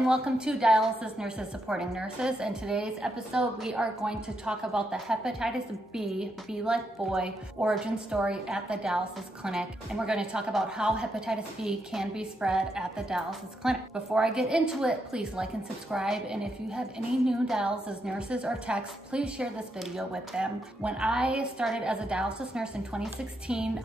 and welcome to Dialysis Nurses Supporting Nurses. In today's episode, we are going to talk about the hepatitis B, B like boy, origin story at the dialysis clinic. And we're going to talk about how hepatitis B can be spread at the dialysis clinic. Before I get into it, please like and subscribe. And if you have any new dialysis nurses or techs, please share this video with them. When I started as a dialysis nurse in 2016,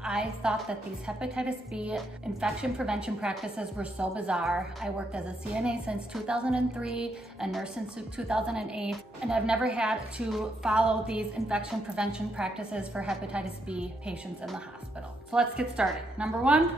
I thought that these hepatitis B infection prevention practices were so bizarre. I worked as a CNA since 2003, a nurse since 2008, and I've never had to follow these infection prevention practices for hepatitis B patients in the hospital. So let's get started. Number one,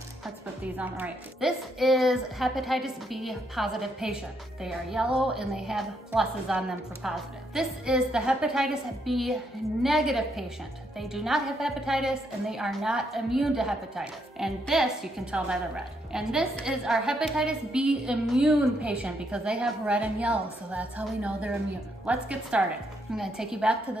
Let's put these on the right. This is hepatitis B positive patient. They are yellow and they have pluses on them for positive. This is the hepatitis B negative patient. They do not have hepatitis and they are not immune to hepatitis. And this you can tell by the red. And this is our hepatitis B immune patient because they have red and yellow, so that's how we know they're immune. Let's get started. I'm gonna take you back to the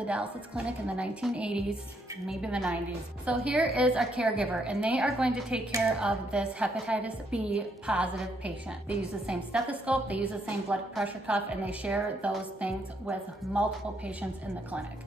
dialysis clinic in the 1980s, maybe the 90s. So here is our caregiver, and they are going to take care of this hepatitis B positive patient. They use the same stethoscope, they use the same blood pressure cuff, and they share those things with multiple patients in the clinic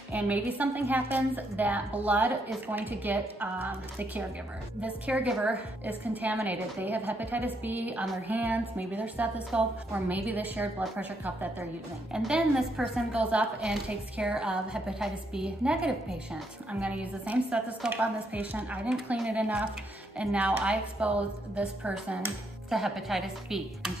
and maybe something happens that blood is going to get um, the caregiver. This caregiver is contaminated. They have hepatitis B on their hands, maybe their stethoscope, or maybe the shared blood pressure cuff that they're using. And then this person goes up and takes care of hepatitis B negative patient. I'm gonna use the same stethoscope on this patient. I didn't clean it enough, and now I exposed this person to hepatitis B. And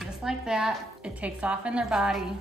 just like that, it takes off in their body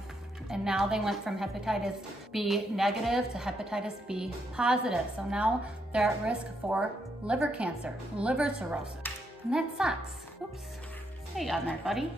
and now they went from hepatitis B negative to hepatitis B positive. So now they're at risk for liver cancer, liver cirrhosis. And that sucks. Oops, stay on there, buddy.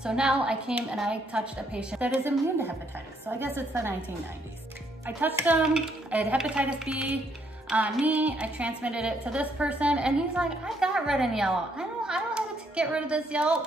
So now I came and I touched a patient that is immune to hepatitis. So I guess it's the 1990s. I touched him, I had hepatitis B uh, on me, I transmitted it to this person, and he's like, I got red and yellow. I don't, I don't how to get rid of this yellow.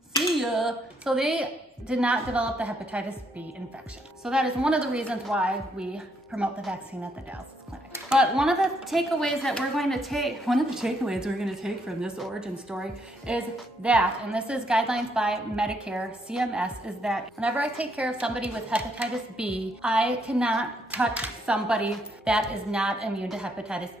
See ya. So they did not develop the hepatitis B infection. So that is one of the reasons why we promote the vaccine at the dialysis clinic. But one of the takeaways that we're going to take, one of the takeaways we're going to take from this origin story is that, and this is guidelines by Medicare, CMS, is that whenever I take care of somebody with hepatitis B, I cannot touch somebody that is not immune to hepatitis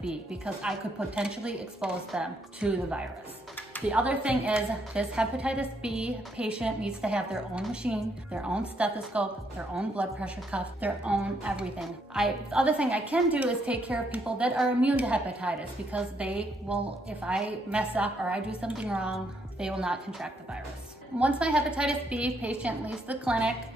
B because I could potentially expose them to the virus. The other thing is this hepatitis B patient needs to have their own machine, their own stethoscope, their own blood pressure cuff, their own everything. I, the other thing I can do is take care of people that are immune to hepatitis because they will, if I mess up or I do something wrong, they will not contract the virus. Once my hepatitis B patient leaves the clinic,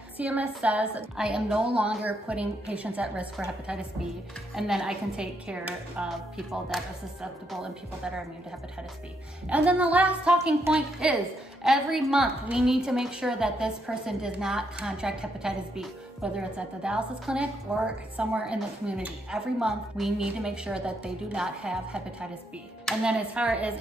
CMS says I am no longer putting patients at risk for hepatitis B, and then I can take care of people that are susceptible and people that are immune to hepatitis B. And then the last talking point is every month we need to make sure that this person does not contract hepatitis B, whether it's at the dialysis clinic or somewhere in the community. Every month we need to make sure that they do not have hepatitis B. And then as far as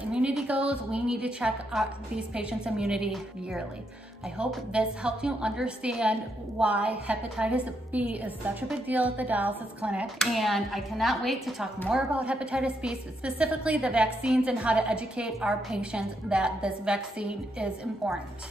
immunity goes, we need to check uh, these patients' immunity yearly. I hope this helped you understand why hepatitis B is such a big deal at the dialysis clinic. And I cannot wait to talk more about hepatitis B, specifically the vaccines and how to educate our patients that this vaccine is important.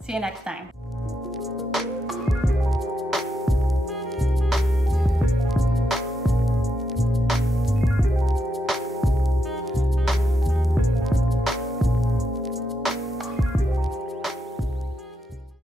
See you next time.